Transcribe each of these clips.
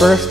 First,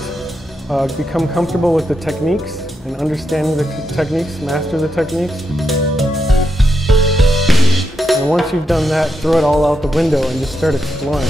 uh, become comfortable with the techniques and understanding the techniques, master the techniques. And once you've done that, throw it all out the window and just start exploring.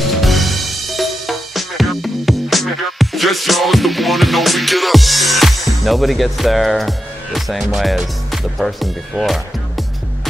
Yes, y'all is the one and only get up. Nobody gets there the same way as the person before.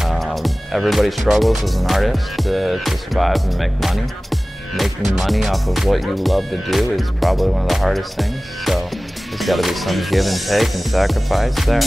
Um, everybody struggles as an artist to, to survive and make money. Making money off of what you love to do is probably one of the hardest things. So there's got to be some give and take and sacrifice there.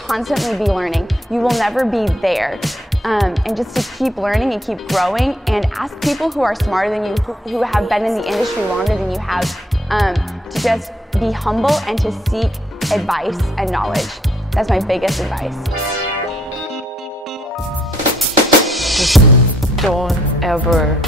Constantly be learning. You will never be there. Um, and just to keep learning and keep growing and ask people who are smarter than you, who, have been in the industry longer than you have, um, to just be humble and to seek advice and knowledge. That's my biggest advice. Just don't ever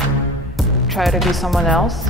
try to be someone else.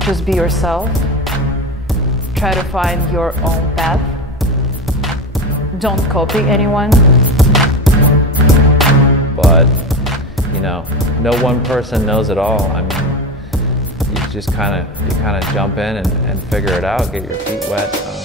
Just be yourself. Try to find your own path. Don't copy anyone. But, you know, no one person knows it all. I mean, you just kind of you kind of jump in and, and figure it out, get your feet wet. Um,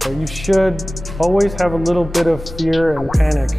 So you should always have a little bit of fear and panic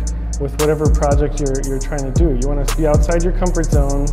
with whatever project you're, you're trying to do. You want to be outside your comfort zone.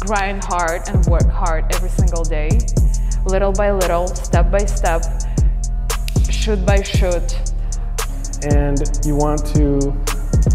Grind hard and work hard every single day, little by little, step by step, shoot by shoot. and you want to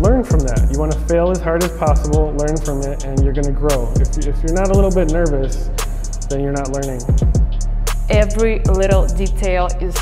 learn from that. You want to fail as hard as possible, learn from it, and you're going to grow. If, if you're not a little bit nervous, then you're not learning. Every little detail is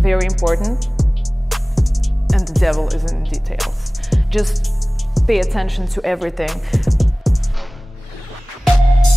very important, and the devil is in the details. Just pay attention to everything.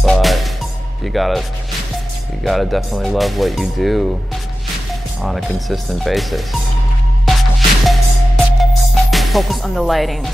but you gotta you gotta definitely love what you do on a consistent basis. Focus on the lighting.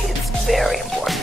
It's very important.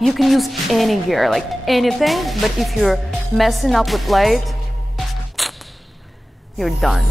You can use any gear, like anything, but if you're messing up with light, you're done.